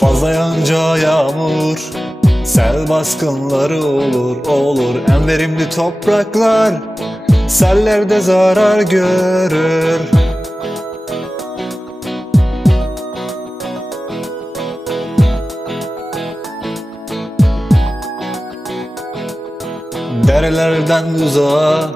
Fazla yağınca yağmur. Sel baskınları olur olur. En verimli topraklar Sellerde zarar görür. Derelerden uzağa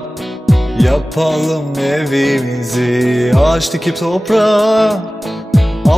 Yapalım evimizi. Ağaç dikip toprağa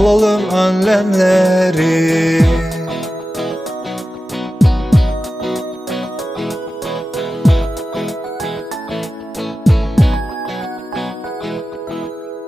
Alalım önlemleri.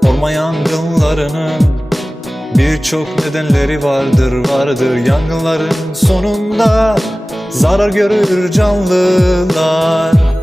Orman yangınlarının Birçok nedenleri vardır vardır. Yangınların sonunda Zarar görür canlılar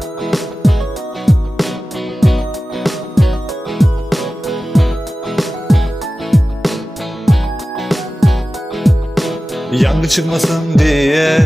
Yangın çıkmasın diye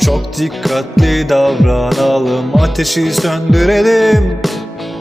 çok dikkatli davranalım. Ateşi söndürelim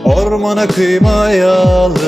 Ormana kıymayalım